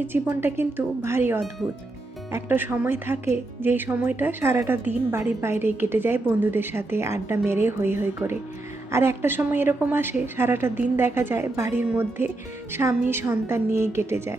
মেয়েদের জীবনটা কিন্তু ভারী অদ্ভুত। একটা সময় থাকে, যেই সময়টা সারাটা দিন বাড়ির বাইরে কেটে যায় বন্ধুদের সাথে আড্ডা মেরে হই হই করে। আর একটা সময় এরকম আসে, সারাটা দিন দেখা যায় বাড়ির মধ্যে স্বামী সন্তান নিয়েই কেটে যায়।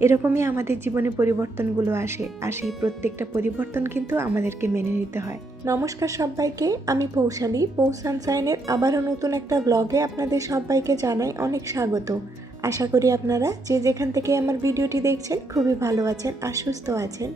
এরকমই আমাদের জীবনে পরিবর্তনগুলো আসে, আর সেই প্রত্যেকটা পরিবর্তন কিন্তু আমাদেরকে মেনে নিতে হয়। নমস্কার সবাইকে, আমি পৌশালী। পৌষ সানসাইনের আবারও নতুন একটা ব্লগে আপনাদের সবাইকে জানাই অনেক স্বাগত। আশা করি আপনারা যে যেখান থেকে আমার ভিডিওটি দেখছেন খুবই ভালো আছেন আর সুস্থ আছেন।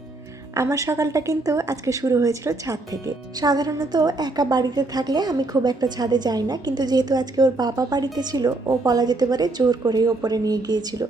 আমার সকালটা কিন্তু আজকে শুরু হয়েছিল ছাদ থেকে। সাধারণত একা বাড়িতে থাকলে আমি খুব একটা ছাদে যাই না, কিন্তু যেহেতু আজকে ওর বাবা বাড়িতে ছিল, ও বলা যেতে পারে জোর করেই ওপরে নিয়ে গিয়েছিল।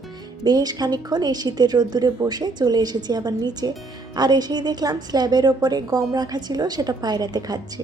বেশ খানিকক্ষণ এই শীতের রোদ্দুরে বসে চলে এসেছি আবার নিচে, আর এসেই দেখলাম স্ল্যাবের ওপরে গম রাখা ছিল, সেটা পায়রাতে খাচ্ছে।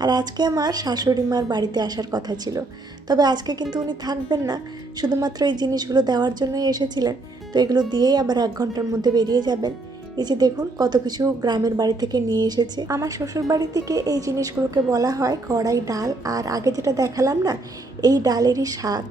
আর আজকে আমার শাশুড়ি মার বাড়িতে আসার কথা ছিল। তবে আজকে কিন্তু উনি থাকবেন না। শুধুমাত্র এই জিনিসগুলো দেওয়ার জন্যই এসেছিলেন। তো এগুলো দিয়েই আবার এক ঘণ্টার মধ্যে বেরিয়ে যাবেন। এই যে দেখুন, কত কিছু গ্রামের বাড়ি থেকে নিয়ে এসেছে। আমার শ্বশুর বাড়ি থেকে এই জিনিসগুলোকে বলা হয় কড়াই ডাল। আর আগে যেটা দেখালাম না, এই ডালেরই শাক।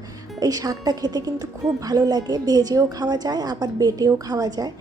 এই শাকটা খেতে কিন্তু খুব ভালো লাগে। ভেজেও খাওয়া যায়, আবার বেটেও খাওয়া যায়।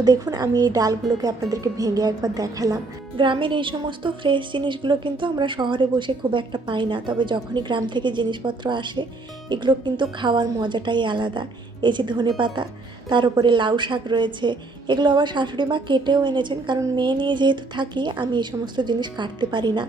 তো দেখুন, আমি এই ডালগুলোকে আপনাদেরকে ভেঙে একবার দেখালাম। গ্রামের এই সমস্ত ফ্রেশ জিনিসগুলো কিন্তু আমরা শহরে বসে খুব একটা পাই না। তবে যখনই গ্রাম থেকে জিনিসপত্র আসে, এগুলো কিন্তু খাওয়ার মজাটাই আলাদা। এই যে ধনে পাতা, তার উপরে লাউ শাক রয়েছে, এগুলো আবার শাশুড়ি মা কেটেও এনেছেন। কারণ মেয়ে নিয়ে যেহেতু থাকি, আমি এই সমস্ত জিনিস কাটতে পারি না।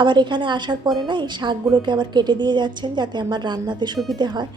আবার এখানে আসার পরে না, এই শাকগুলোকে আবার কেটে দিয়ে যাচ্ছেন যাতে আমার রান্নাতে সুবিধে হয়।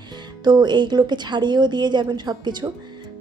তো এইগুলোকে ছাড়িয়েও দিয়ে যাবেন সব কিছু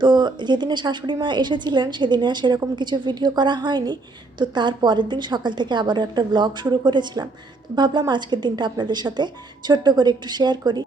তো যেদিনে শাশুড়ি মা এসেছিলেন, সেদিনে আর সেরকম কিছু ভিডিও করা হয়নি। তো তার পরের দিন সকাল থেকে আবারও একটা ব্লগ শুরু করেছিলাম। তো ভাবলাম আজকের দিনটা আপনাদের সাথে ছোট্ট করে একটু শেয়ার করি।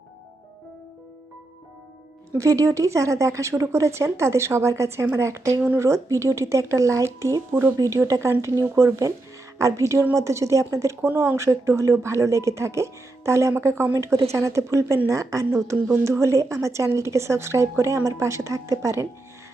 ভিডিওটি যারা দেখা শুরু করেছেন, তাদের সবার কাছে আমার একটাই অনুরোধ, ভিডিওটিতে একটা লাইক দিয়ে পুরো ভিডিওটা কন্টিনিউ করবেন। আর ভিডিওর মধ্যে যদি আপনাদের কোনো অংশ একটু হলেও ভালো লেগে থাকে, তাহলে আমাকে কমেন্ট করে জানাতে ভুলবেন না। আর নতুন বন্ধু হলে আমার চ্যানেলটিকে সাবস্ক্রাইব করে আমার পাশে থাকতে পারেন।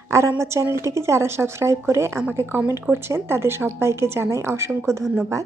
আর আমার চ্যানেলটিকে যারা সাবস্ক্রাইব করে আমাকে কমেন্ট করছেন, তাদের সবাইকে জানাই অসংখ্য ধন্যবাদ।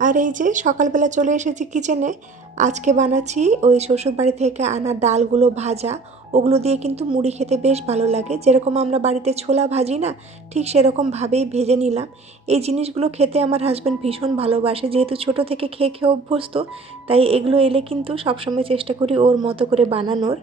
আর এই যে সকালবেলা চলে এসেছি কিচেনে আজকে বানাচ্ছি ওই শ্বশুরবাড়ি থেকে আনা ডালগুলো ভাজা। ওগুলো দিয়ে কিন্তু মুড়ি খেতে বেশ ভালো লাগে। যেরকম আমরা বাড়িতে ছোলা ভাজি না, ঠিক সেরকমভাবেই ভেজে নিলাম। এই জিনিসগুলো খেতে আমার হাজব্যান্ড ভীষণ ভালোবাসে। যেহেতু ছোট থেকে খেয়ে খেয়ে অভ্যস্ত, তাই এগুলো এলে কিন্তু সবসময় চেষ্টা করি ওর মতো করে বানানোর।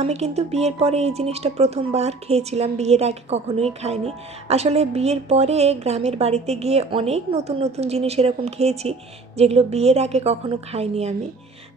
আমি কিন্তু বিয়ের পরে এই জিনিসটা প্রথমবার খেয়েছিলাম, বিয়ের আগে কখনোই খাইনি। আসলে বিয়ের পরে গ্রামের বাড়িতে গিয়ে অনেক নতুন নতুন জিনিস এরকম খেয়েছি, যেগুলো বিয়ের আগে কখনো খাইনি আমি।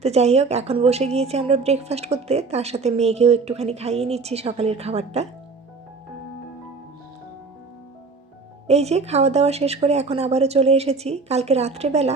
তো যাই হোক, এখন বসে গিয়েছি আমরা ব্রেকফাস্ট করতে, তার সাথে মেয়েকেও একটুখানি খাইয়ে নিচ্ছি সকালের খাবারটা। এই যে খাওয়া দাওয়া শেষ করে এখন আবারও চলে এসেছি। কালকে রাত্রেবেলা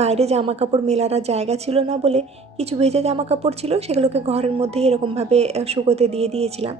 বাইরে জামা কাপড় মেলার জায়গা ছিল না বলে কিছু ভেজা জামা কাপড় ছিল, সেগুলোকে ঘরের মধ্যেই এরকমভাবে শুকোতে দিয়ে দিয়েছিলাম।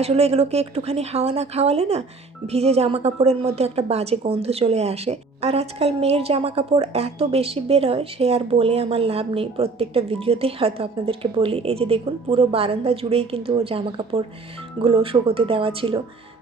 আসলে এগুলোকে একটুখানি হাওয়া না খাওয়ালে না ভিজে জামা কাপড়ের মধ্যে একটা বাজে গন্ধ চলে আসে। আর আজকাল মেয়ের জামা কাপড় এত বেশি বেরোয়, সে আর বলে আমার লাভ নেই। প্রত্যেকটা ভিডিওতেই হয়তো আপনাদেরকে বলি, এই যে দেখুন পুরো বারান্দা জুড়েই কিন্তু ও জামা কাপড়গুলো শুকোতে দেওয়া ছিল।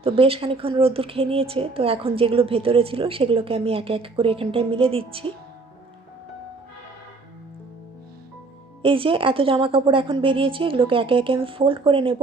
তো বেশ খানিক্ষণ রোদ্দুর খেয়ে নিয়েছে। তো এখন যেগুলো ভেতরে ছিল সেগুলোকে আমি এক এক করে এখানটায় মিলে দিচ্ছি। এই যে এত জামা কাপড় এখন বেরিয়েছে, এগুলোকে একে একে আমি ফোল্ড করে নেব।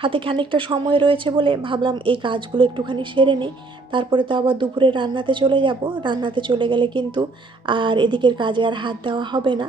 হাতে খানিকটা সময় রয়েছে বলে ভাবলাম এই কাজগুলো একটুখানি সেরে নিই। তারপরে তো আবার দুপুরে রান্নাতে চলে যাব। রান্নাতে চলে গেলে কিন্তু আর এদিকের কাজে আর হাত দেওয়া হবে না।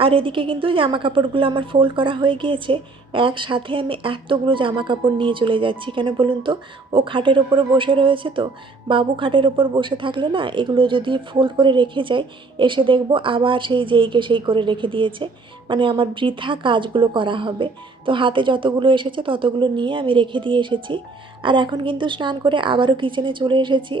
আর এদিকে কিন্তু জামা কাপড়গুলো আমার ফোল্ড করা হয়ে গিয়েছে। একসাথে আমি এতগুলো জামা কাপড় নিয়ে চলে যাচ্ছি কেন বলুন তো? ও খাটের ওপরে বসে রয়েছে তো। বাবু খাটের ওপর বসে থাকলে না এগুলো যদি ফোল্ড করে রেখে যায়, এসে দেখব আবার সেই যেইকে সেই করে রেখে দিয়েছে। মানে আমার বৃথা কাজগুলো করা হবে। তো হাতে যতগুলো এসেছে ততগুলো নিয়ে আমি রেখে দিয়ে এসেছি। আর এখন কিন্তু স্নান করে আবারও কিচেনে চলে এসেছি।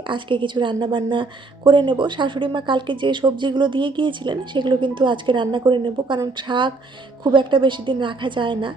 আজকে কিছু রান্না বান্না করে নেব। শাশুড়ি মা কালকে যে সবজিগুলো দিয়ে গিয়েছিলেন সেগুলো কিন্তু আজকে রান্না করে নেব। কারণ শাক খুব একটা বেশি দিন রাখা যায় না।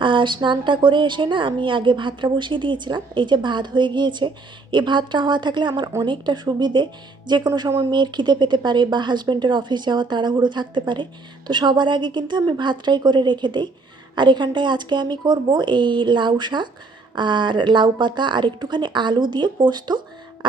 আর স্নানটা করে এসে না আমি আগে ভাতটা বসিয়ে দিয়েছিলাম। এই যে ভাত হয়ে গিয়েছে। এই ভাতটা হওয়া থাকলে আমার অনেকটা সুবিধে। যে কোনো সময় মেয়ের খিদে পেতে পারে বা হাজব্যান্ডের অফিস যাওয়া তাড়াহুড়ো থাকতে পারে। তো সবার আগে কিন্তু আমি ভাতটাই করে রেখে দিই। আর এখানটায় আজকে আমি করব এই লাউ শাক আর লাউ পাতা আর একটুখানি আলু দিয়ে পোস্ত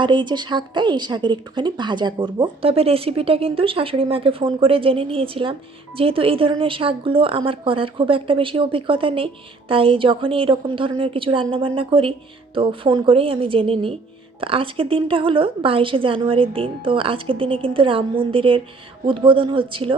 আর এই যে শাকটা, এই শাকের একটুখানি ভাজা করব। তবে রেসিপিটা কিন্তু শাশুড়ি মাকে ফোন করে জেনে নিয়েছিলাম। যেহেতু এই ধরনের শাকগুলো আমার করার খুব একটা বেশি অভিজ্ঞতা নেই, তাই যখনই এরকম ধরনের কিছু রান্নাবান্না করি, তো ফোন করেই আমি জেনে নিই। তো আজকের দিনটা হলো বাইশে জানুয়ারির দিন, তো আজকের দিনে কিন্তু রাম মন্দিরের উদ্বোধন হচ্ছিল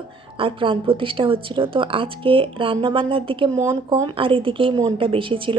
আর প্রাণ প্রতিষ্ঠা হচ্ছিল। তো আজকে রান্নাবান্নার দিকে মন কম আর এদিকেই মনটা বেশি ছিল।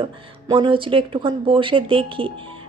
মনে হচ্ছিল একটুক্ষণ বসে দেখি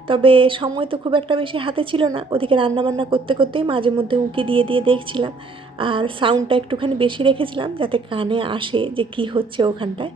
তবে সময় তো খুব একটা বেশি হাতে ছিল না। ওদিকে রান্নাবান্না করতে করতেই মাঝে মধ্যে উঁকি দিয়ে দিয়ে দেখছিলাম। আর সাউন্ডটা একটুখানি বেশি রেখেছিলাম যাতে কানে আসে যে কি হচ্ছে ওখানটায়।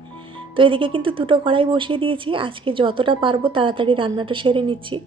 তো এদিকে কিন্তু দুটো কড়াই বসিয়ে দিয়েছি। আজকে যতটা পারব তাড়াতাড়ি রান্নাটা সেরে নিচ্ছি।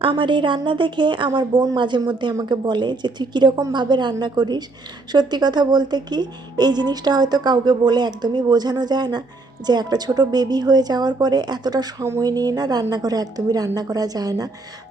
আমার এই রান্না দেখে আমার বোন মাঝে মধ্যে আমাকে বলে যে, তুই কীরকমভাবে রান্না করিস? সত্যি কথা বলতে কি, এই জিনিসটা হয়তো কাউকে বলে একদমই বোঝানো যায় না যে, একটা ছোট বেবি হয়ে যাওয়ার পরে এতটা সময় নিয়ে না রান্না করে একদমই রান্না করা যায় না।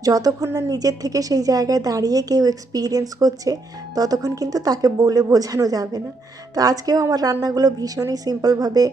যতক্ষণ না নিজের থেকে সেই জায়গায় দাঁড়িয়ে কেউ এক্সপিরিয়েন্স করছে, ততক্ষণ কিন্তু তাকে বলে বোঝানো যাবে না। তো আজকেও আমার রান্নাগুলো ভীষণই সিম্পলভাবে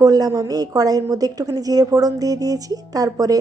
করলাম আমি। এই কড়াইয়ের মধ্যে একটুখানি জিরে ফোড়ন দিয়ে দিয়েছি, তারপরে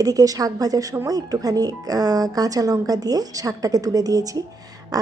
এদিকে শাক ভাজার সময় একটুখানি কাঁচা লঙ্কা দিয়ে শাকটাকে তুলে দিয়েছি।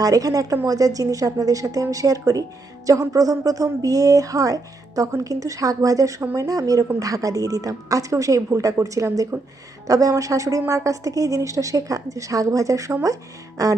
আর এখানে একটা মজার জিনিস আপনাদের সাথে আমি শেয়ার করি। যখন প্রথম প্রথম বিয়ে হয়, তখন কিন্তু শাক ভাজার সময় না আমি এরকম ঢাকা দিয়ে দিতাম। আজকেও সেই ভুলটা করছিলাম, দেখুন। তবে আমার শাশুড়ি মার কাছ থেকে এই জিনিসটা শেখা যে শাক ভাজার সময়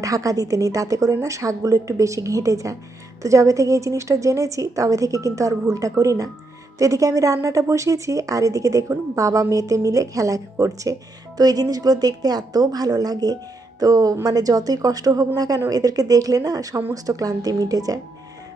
ঢাকা দিতে নেই, তাতে করে না শাকগুলো একটু বেশি ঘেঁটে যায়। তো যবে থেকে এই জিনিসটা জেনেছি, তবে থেকে কিন্তু আর ভুলটা করি না। তো এদিকে আমি রান্নাটা বসিয়েছি, আর এদিকে দেখুন বাবা মেয়েতে মিলে খেলা করছে। তো এই জিনিসগুলো দেখতে এত ভালো লাগে। তো মানে যতই কষ্ট হোক না কেন, এদেরকে দেখলে না সমস্ত ক্লান্তি মিটে যায়।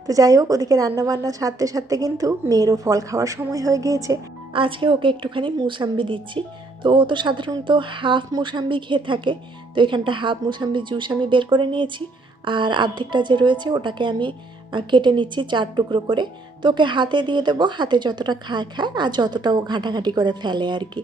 তো যাই হোক, ওদিকে রান্নাবান্না সারতে সারতে কিন্তু মেয়েরও ফল খাওয়ার সময় হয়ে গিয়েছে। আজকে ওকে একটুখানি মুসাম্বি দিচ্ছি। তো ও তো সাধারণত হাফ মুসাম্বি খেয়ে থাকে। তো এখানটা হাফ মুসাম্বি জুস আমি বের করে নিয়েছি। আর অর্ধেকটা যে রয়েছে, ওটাকে আমি কেটে নিচ্ছি চার টুকরো করে। তো ওকে হাতে দিয়ে দেবো, হাতে যতটা খায় খায় আর যতটা ও ঘাঁটাঘাঁটি করে ফেলে আর কি।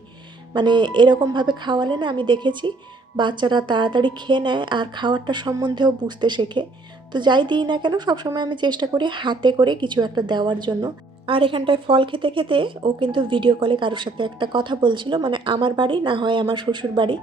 মানে এরকমভাবে খাওয়ালে না আমি দেখেছি, বাচ্চারা তাড়াতাড়ি খেয়ে নেয় আর খাওয়ারটা সম্বন্ধেও বুঝতে শেখে। তো যাই দিই না কেন, সবসময় আমি চেষ্টা করি হাতে করে কিছু একটা দেওয়ার জন্য। আর এখানটায় ফল খেতে খেতে ও কিন্তু ভিডিও কলে কারোর সাথে একটা কথা বলছিল মানে আমার বাড়ি না হয় আমার শ্বশুর বাড়ি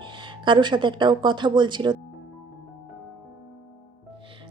কারোর সাথে একটা ও কথা বলছিল।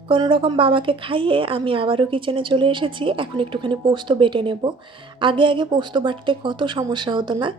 কোনো রকম বাবাকে খাইয়ে আমি আবারও কিচেনে চলে এসেছি। এখন একটুখানি পোস্ত বেটে নেব। আগে আগে পোস্ত বাটতে কত সমস্যা হতো না,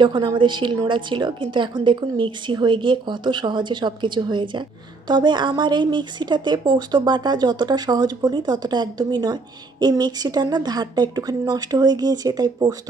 যখন আমাদের শিল নোড়া ছিল, কিন্তু এখন দেখুন মিক্সি হয়ে গিয়ে কত সহজে সব কিছু হয়ে যায়। তবে আমার এই মিক্সিটাতে পোস্ত বাটা যতটা সহজ বলি ততটা একদমই নয়। এই মিক্সিটার না ধারটা একটুখানি নষ্ট হয়ে গিয়েছে, তাই পোস্ত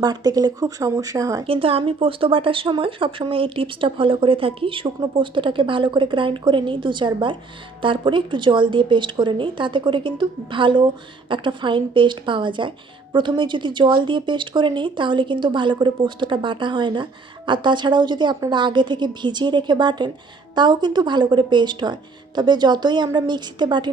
বাটতে গেলে খুব সমস্যা হয়। কিন্তু আমি পোস্ত বাটার সময় সবসময় এই টিপসটা ফলো করে থাকি। শুকনো পোস্তটাকে ভালো করে গ্রাইন্ড করে নিই দু চারবার। তারপরে একটু জল দিয়ে পেস্ট করে নিই। তাতে করে কিন্তু ভালো একটা ফাইন পেস্ট পাওয়া যায়। প্রথমে যদি জল দিয়ে পেস্ট করে নিই, তাহলে কিন্তু ভালো করে পোস্তটা বাটা হয় না। আর তাছাড়াও যদি আপনারা আগে থেকে ভিজিয়ে রেখে বাটেন, তাও কিন্তু ভালো করে পেস্ট হয়। তবে যতই আমরা মিক্সিতে বাটি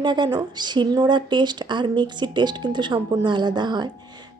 না কেন, শিলনোড়ার টেস্ট আর মিক্সির টেস্ট কিন্তু সম্পূর্ণ আলাদা হয়।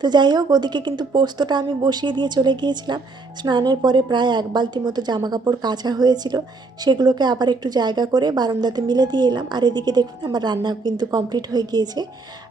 তো যাই হোক, ওদিকে কিন্তু পোস্তটা আমি বসিয়ে দিয়ে চলে গিয়েছিলাম। স্নানের পরে প্রায় এক বালতি মতো জামা কাপড় কাঁচা হয়েছিল। সেগুলোকে আবার একটু জায়গা করে বারান্দাতে মিলে দিয়ে এলাম। আর এদিকে দেখুন, আমার রান্না কিন্তু কমপ্লিট হয়ে গিয়েছে।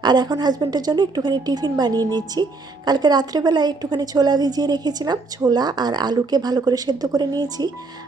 আর এখন হাজব্যান্ডের জন্য একটুখানি টিফিন বানিয়ে নিচ্ছি। কালকে রাত্রেবেলায় একটুখানি ছোলা ভিজিয়ে রেখেছিলাম। ছোলা আর আলুকে ভালো করে সেদ্ধ করে নিয়েছি।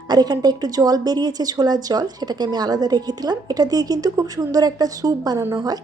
আর এখানটা একটু জল বেরিয়েছে, ছোলার জল। সেটাকে আমি আলাদা রেখে দিলাম। এটা দিয়ে কিন্তু খুব সুন্দর একটা স্যুপ বানানো হয়।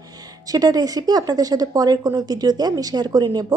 সেটার রেসিপি আপনাদের সাথে পরের কোনো ভিডিওতে আমি শেয়ার করে নেব।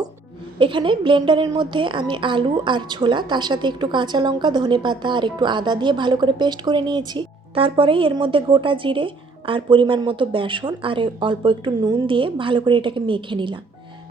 এখানে ব্লেন্ডারের মধ্যে আমি আলু আর ছোলা, তার সাথে একটু কাঁচা লঙ্কা, ধনে পাতা আর একটু আদা দিয়ে ভালো করে পেস্ট করে নিয়েছি। তারপরেই এর মধ্যে গোটা জিরে আর পরিমাণ মতো বেসন আর অল্প একটু নুন দিয়ে ভালো করে এটাকে মেখে নিলাম।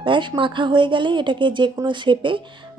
ব্যাস, মাখা হয়ে গেলেই এটাকে যে কোনো শেপে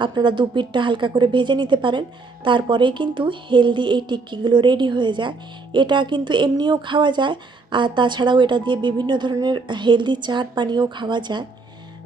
আপনারা দু পিঠটা হালকা করে ভেজে নিতে পারেন। তারপরেই কিন্তু হেলদি এই টিক্কিগুলো রেডি হয়ে যায়। এটা কিন্তু এমনিও খাওয়া যায়, আর তাছাড়াও এটা দিয়ে বিভিন্ন ধরনের হেলদি চাট পানীয় খাওয়া যায়।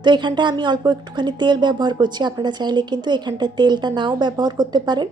তো এখানটা আমি অল্প একটুখানি তেল ব্যবহার করছি, আপনারা চাইলে কিন্তু এখানটা তেলটা নাও ব্যবহার করতে পারেন।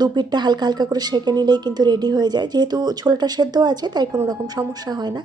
দু পিঠটা হালকা হালকা করে সেঁকে নিলেই কিন্তু রেডি হয়ে যায়। যেহেতু ছোলাটা সেদ্ধ আছে, তাই কোনো রকম সমস্যা হয় না।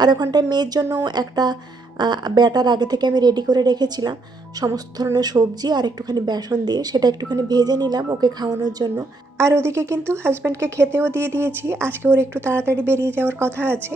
আর ওখানটায় মেয়ের জন্য একটা ব্যাটার আগে থেকে আমি রেডি করে রেখেছিলাম। সমস্ত ধরনের সবজি আর একটুখানি বেসন দিয়ে সেটা একটুখানি ভেজে নিলাম ওকে খাওয়ানোর জন্য। আর ওদিকে কিন্তু হাজব্যান্ডকে খেতেও দিয়ে দিয়েছি। আজকে ওর একটু তাড়াতাড়ি বেরিয়ে যাওয়ার কথা আছে।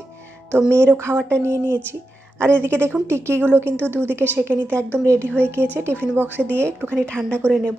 তো মেয়েরও খাবারটা নিয়ে নিয়েছি। আর এদিকে দেখুন টিকিগুলো কিন্তু দুদিকে সেঁকে নিতে একদম রেডি হয়ে গিয়েছে। টিফিন বক্সে দিয়ে একটুখানি ঠান্ডা করে নেব।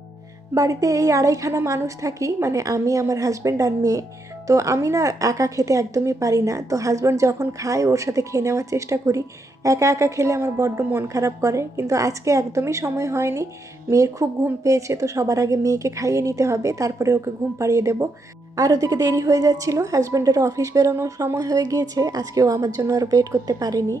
বাড়িতে এই আড়াইখানা মানুষ থাকি মানে আমি, আমার হাজব্যান্ড আর মেয়ে। তো আমি না একা খেতে একদমই পারি না। তো হাজব্যান্ড যখন খায়, ওর সাথে খেয়ে নেওয়ার চেষ্টা করি। একা একা খেলে আমার বড্ড মন খারাপ করে। কিন্তু আজকে একদমই সময় হয়নি। মেয়ের খুব ঘুম পেয়েছে, তো সবার আগে মেয়েকে খাইয়ে নিতে হবে। তারপরে ওকে ঘুম পাড়িয়ে দেবো। আর ওদিকে দেরি হয়ে যাচ্ছিল। হাজব্যান্ডের অফিস বেরোনোর সময় হয়ে গিয়েছে। আজকেও আমার জন্য আর ওয়েট করতে পারেনি।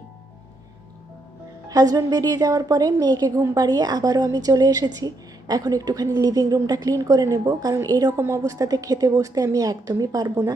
হাজব্যান্ড বেরিয়ে যাওয়ার পরে মেয়েকে ঘুম পাড়িয়ে আবারও আমি চলে এসেছি। এখন একটুখানি লিভিং রুমটা ক্লিন করে নেব, কারণ এইরকম অবস্থাতে খেতে বসতে আমি একদমই পারব না।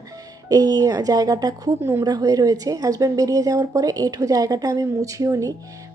এই জায়গাটা খুব নোংরা হয়ে রয়েছে। হাজব্যান্ড বেরিয়ে যাওয়ার পরে এঁঠো জায়গাটা আমি মুছিও নি।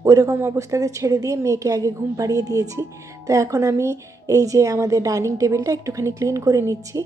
ওইরকম অবস্থাতে ছেড়ে দিয়ে মেয়েকে আগে ঘুম পাড়িয়ে দিয়েছি। তো এখন আমি এই যে আমাদের ডাইনিং টেবিলটা একটুখানি ক্লিন করে নিচ্ছি।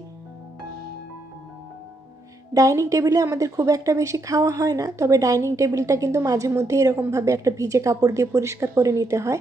ডাইনিং টেবিলে আমাদের খুব একটা বেশি খাওয়া হয় না, তবে ডাইনিং টেবিলটা কিন্তু মাঝে মধ্যে এরকমভাবে একটা ভিজে কাপড় দিয়ে পরিষ্কার করে নিতে হয়।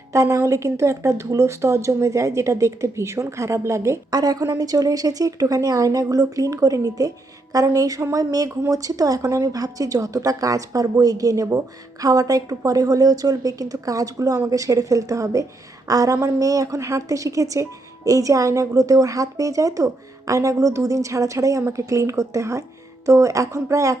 তা না হলে কিন্তু একটা ধুলো স্তর জমে যায়, যেটা দেখতে ভীষণ খারাপ লাগে। আর এখন আমি চলে এসেছি একটুখানি আয়নাগুলো ক্লিন করে নিতে। কারণ এই সময় মেয়ে ঘুমোচ্ছে তো, এখন আমি ভাবছি যতটা কাজ পারব এগিয়ে নেব। খাওয়াটা একটু পরে হলেও চলবে, কিন্তু কাজগুলো আমাকে সেরে ফেলতে হবে। আর আমার মেয়ে এখন হাঁটতে শিখেছে। এই যে আয়নাগুলোতে ওর হাত পেয়ে যায় তো, আয়নাগুলো দুদিন ছাড়া ছাড়াই আমাকে ক্লিন করতে হয়। তো এখন প্রায় এক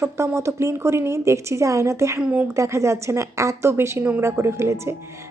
সপ্তাহ মতো ক্লিন করিনি, দেখছি যে আয়নাতে আর মুখ দেখা যাচ্ছে না, এত বেশি নোংরা করে ফেলেছে।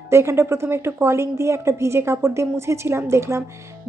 তো এখানটা প্রথমে একটু কলিং দিয়ে একটা ভিজে কাপড় দিয়ে মুছেছিলাম, দেখলাম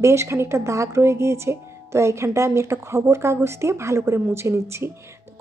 বেশ খানিকটা দাগ রয়ে গিয়েছে। তো এইখানটায় আমি একটা খবর কাগজ দিয়ে ভালো করে মুছে নিচ্ছি।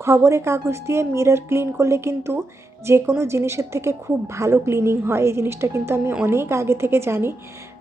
খবরের কাগজ দিয়ে মিরর ক্লিন করলে কিন্তু যে কোনো জিনিসের থেকে খুব ভালো ক্লিনিং হয়। এই জিনিসটা কিন্তু আমি অনেক আগে থেকে জানি।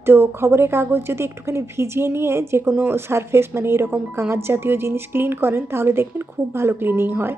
তো খবরের কাগজ যদি একটুখানি ভিজিয়ে নিয়ে যে কোনো সারফেস মানে এরকম কাঁচ জাতীয় জিনিস ক্লিন করেন, তাহলে দেখবেন খুব ভালো ক্লিনিং হয়।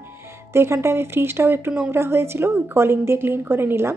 তো এখানটায় আমি ফ্রিজটাও একটু নোংরা হয়েছিল কলিং দিয়ে ক্লিন করে নিলাম।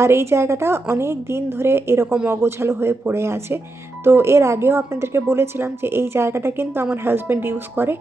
আর এই জায়গাটা অনেক দিন ধরে এরকম অগোছালো হয়ে পড়ে আছে। তো এর আগেও আপনাদেরকে বলেছিলাম যে এই জায়গাটা কিন্তু আমার হাজব্যান্ড ইউজ করে,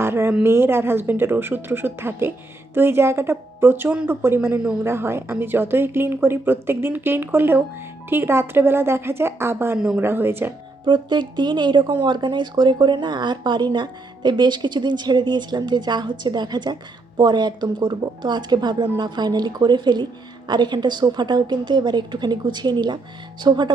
আর মেয়ের আর হাজব্যান্ডের ওষুধ টষুধ থাকে। তো এই জায়গাটা প্রচণ্ড পরিমাণে নোংরা হয়। আমি যতই ক্লিন করি প্রত্যেক দিন ক্লিন করলেও ঠিক রাত্রেবেলা দেখা যায় আবার নোংরা হয়ে যায়। প্রত্যেক দিন এইরকম অর্গানাইজ করে করে না আর পারি না। তাই বেশ কিছুদিন ছেড়ে দিয়েছিলাম যে যা হচ্ছে দেখা যাক, পরে একদম করব। তো আজকে ভাবলাম, না ফাইনালি করে ফেলি। আর এখানটা সোফাটাও কিন্তু এবার একটুখানি গুছিয়ে নিলাম। সোফাটা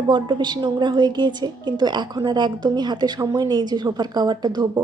বড্ড বেশি নোংরা হয়ে গিয়েছে, কিন্তু এখন আর একদমই হাতে সময় নেই যে সোফার কাভারটা ধোবো।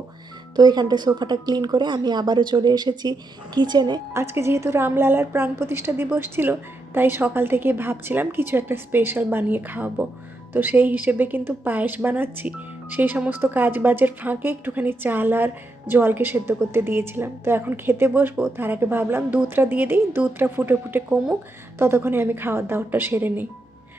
তো এখানটা সোফাটা ক্লিন করে আমি আবারও চলে এসেছি কিচেনে। আজকে যেহেতু রামলালার প্রাণ প্রতিষ্ঠা দিবস ছিল, তাই সকাল থেকে ভাবছিলাম কিছু একটা স্পেশাল বানিয়ে খাওয়াবো। তো সেই হিসেবে কিন্তু পায়েস বানাচ্ছি। সেই সমস্ত কাজ বাজের ফাঁকে একটুখানি চাল আর জলকে সেদ্ধ করতে দিয়েছিলাম। তো এখন খেতে বসবো, তার আগে ভাবলাম দুধটা দিয়ে দিই, দুধটা ফুটে ফুটে কমুক, ততক্ষণে আমি খাওয়ার দাওয়ারটা সেরে নিই।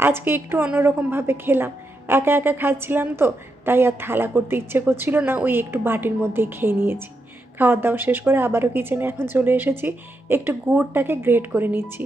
আজকে একটু অন্যরকমভাবে খেলাম। একা একা খাচ্ছিলাম তো তাই আর থালা করতে ইচ্ছে করছিল না, ওই একটু বাটির মধ্যেই খেয়ে নিয়েছি। খাওয়ার দাওয়া শেষ করে আবারও কিচেনে এখন চলে এসেছি, একটু গুড়টাকে গ্রেট করে নিচ্ছি।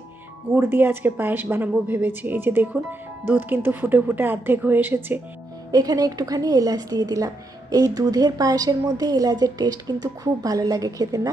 গুড় দিয়ে আজকে পায়েস বানাবো ভেবেছি। এই যে দেখুন, দুধ কিন্তু ফুটে ফুটে অর্ধেক হয়ে এসেছে। এখানে একটুখানি এলাচ দিয়ে দিলাম। এই দুধের পায়েসের মধ্যে এলাচের টেস্ট কিন্তু খুব ভালো লাগে খেতে না।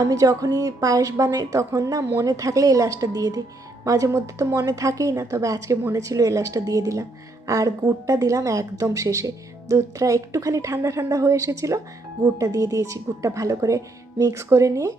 আমি যখনই পায়েস বানাই তখন না মনে থাকলে এলাচটা দিয়ে দিই। মাঝে মধ্যে তো মনে থাকেই না, তবে আজকে মনে ছিল এলাচটা দিয়ে দিলাম। আর গুড়টা দিলাম একদম শেষে। দুধটা একটুখানি ঠান্ডা ঠান্ডা হয়ে এসেছিল, গুড়টা দিয়ে দিয়েছি, গুড়টা ভালো করে মিক্স করে নিয়ে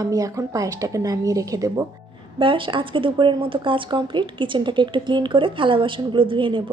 আমি এখন পায়েসটাকে নামিয়ে রেখে দেবো। ব্যাস, আজকে দুপুরের মতো কাজ কমপ্লিট কিচেনটাকে একটু ক্লিন করে থালা বাসনগুলো ধুয়ে নেব।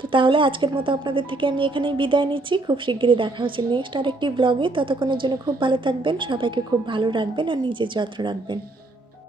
তো তাহলে আজকের মতো আপনাদের থেকে আমি এখানেই বিদায় নিচ্ছি, খুব শিগগিরই দেখা হচ্ছে নেক্সট আরেকটি ব্লগে ততক্ষণের জন্য খুব ভালো থাকবেন, সবাইকে খুব ভালো রাখবেন আর নিজের যত্ন রাখবেন।